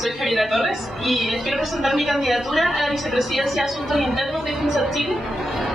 soy Javiera Torres y les quiero presentar mi candidatura a la vicepresidencia de Asuntos Internos de FINSAT Chile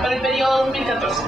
para el periodo 2014.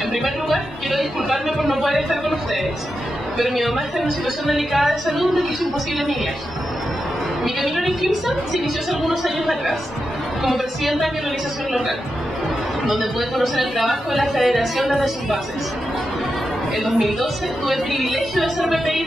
En primer lugar, quiero disculparme por no poder estar con ustedes, pero mi mamá está en una situación delicada de salud que hizo imposible mi viaje. Mi camino en FIMSA se inició hace algunos años atrás, como presidenta de mi organización local, donde pude conocer el trabajo de la federación desde sus bases. En 2012 tuve el privilegio de ser BPI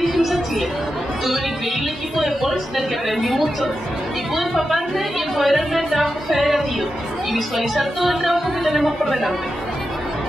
del que aprendí mucho y pude empaparme y empoderarme del trabajo federativo y visualizar todo el trabajo que tenemos por delante.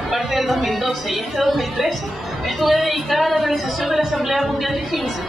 Parte del 2012 y este 2013 estuve dedicada a la organización de la Asamblea Mundial de FIMSA,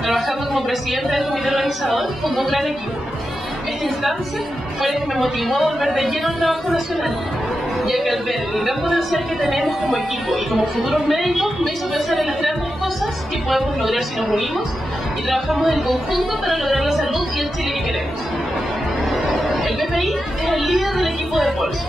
trabajando como presidenta del comité organizador a un gran equipo. Esta instancia fue la que me motivó a volver de lleno al trabajo nacional, ya que al ver el gran potencial que tenemos como equipo y como futuros médicos, me hizo pensar en podemos lograr si nos unimos y trabajamos en conjunto para lograr la salud y el Chile que queremos. El BPI es el líder del equipo de POLS.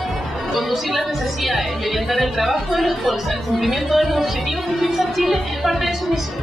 Conducir las necesidades y orientar el trabajo de los POLS al cumplimiento de los objetivos de FINSA Chile es parte de su misión,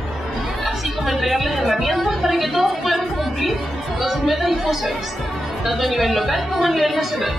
así como entregarles herramientas para que todos puedan cumplir con sus metas y funciones, tanto a nivel local como a nivel nacional.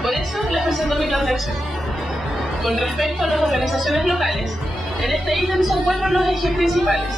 Por eso les presento mi plan de acción. Con respecto a las organizaciones locales, ítem son cuatro los ejes principales.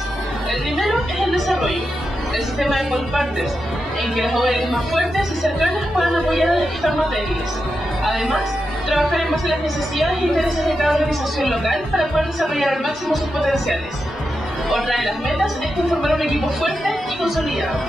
El primero es el desarrollo, el sistema de compartes, en que las OERs más fuertes y cercanas puedan apoyar a las que. Además, trabajar en base a las necesidades e intereses de cada organización local para poder desarrollar al máximo sus potenciales. Otra de las metas es conformar un equipo fuerte y consolidado.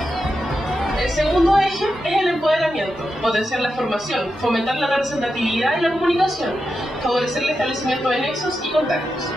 El segundo eje es el empoderamiento, potenciar la formación, fomentar la representatividad y la comunicación, favorecer el establecimiento de nexos y contactos.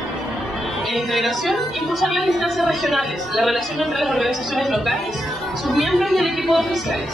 En integración, impulsar las instancias regionales, la relación entre las organizaciones locales, sus miembros y el equipo de oficiales.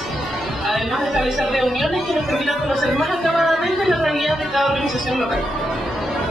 Además de establecer reuniones que nos permitan conocer más acabadamente la realidad de cada organización local.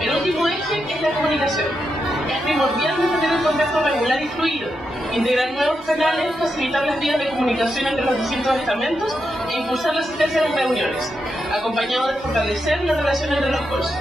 El último eje es la comunicación. Es primordial mantener el contacto regular y fluido, integrar nuevos canales, facilitar las vías de comunicación entre los distintos estamentos e impulsar la asistencia a las reuniones, acompañado de fortalecer la relación entre los cursos.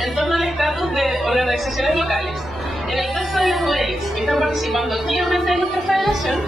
En torno al estatus de organizaciones locales, en el caso de las OELs que están participando activamente en nuestra federación,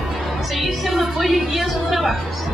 seguir siendo apoyo y guía en sus trabajos,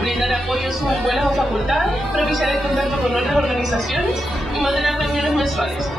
brindar apoyo en sus escuelas o facultades, propiciar el contacto con otras organizaciones y mantener reuniones mensuales.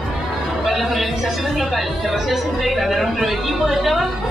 Para las organizaciones locales que recién se integran a nuestro equipo de trabajo,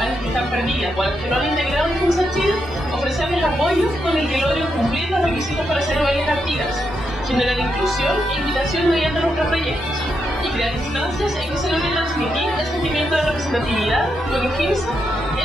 a las que están perdidas o a las que no han integrado en FUNSA Chile, ofrecerles apoyo con el que logren cumplir los requisitos para ser OELs activas, generar inclusión e invitación mediante nuestros proyectos y crear instancias en que se logre transmitir el sentimiento de representatividad, que FIMSA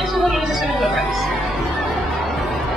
en sus organizaciones locales.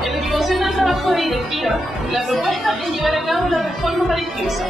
En concierne al trabajo de directiva, la propuesta es llevar a cabo la reforma para el FIMSA,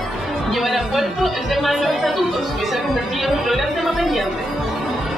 llevar a puerto el tema de los estatutos, que se ha convertido en nuestro gran tema pendiente,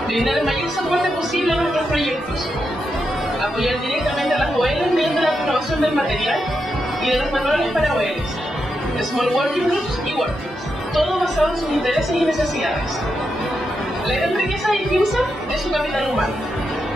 brindar el mayor soporte posible a nuestros proyectos, apoyar directamente a las OELs mediante la renovación del material y de los manuales para OELs, Small Working Groups y Workgroups, todo basado en sus intereses y necesidades. La gran riqueza de FIMSA es su capital humano,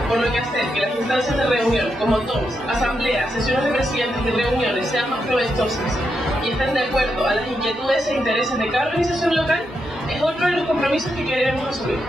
por lo que hacer que las instancias de reunión, como TOMS, asambleas, sesiones de presidentes y reuniones sean más provechosas y estén de acuerdo a las inquietudes e intereses de cada organización local, es otro de los compromisos que queremos asumir.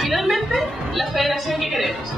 Finalmente, la federación que queremos.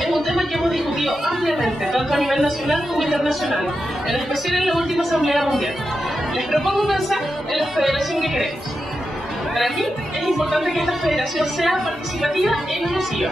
Es un tema que hemos discutido ampliamente, tanto a nivel nacional como internacional, en especial en la última Asamblea Mundial. Les propongo pensar en la federación que queremos. Para mí es importante que esta federación sea participativa e inclusiva,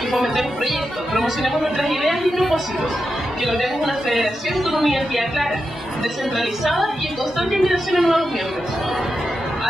que fomentemos proyectos, promocionemos nuestras ideas y propósitos, que logremos una federación con una identidad clara, descentralizada y en constante invitación a nuevos miembros.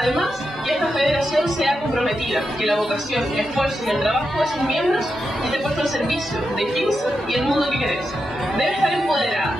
Además, que esta federación sea comprometida, que la vocación, el esfuerzo y el trabajo de sus miembros esté puesto al servicio de FIMSA y el mundo que queremos. Debe estar empoderada,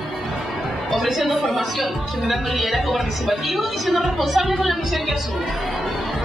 ofreciendo formación, generando liderazgo participativo y siendo responsable con la misión que asume.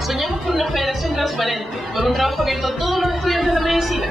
Soñamos con una federación transparente, con un trabajo abierto a todos los estudiantes de medicina,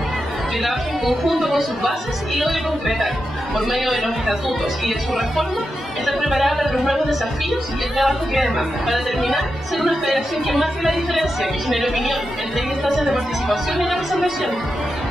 que trabaje en conjunto con sus bases y logre concretar, por medio de los estatutos y de su reforma, estar preparada para los nuevos desafíos y el trabajo que demanda. Para terminar, ser una federación que marque la diferencia, que genere opinión, entre instancias de participación y representación,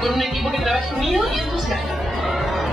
con un equipo que trabaje unido y entusiasta.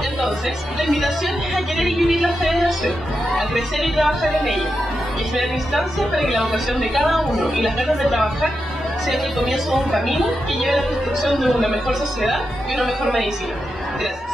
Entonces, la invitación es a querer y vivir la federación, a crecer y trabajar en ella, y generar instancias para que la vocación de cada uno y las ganas de trabajar sean el comienzo de un camino que lleve a la construcción de una mejor sociedad y una mejor medicina. Gracias.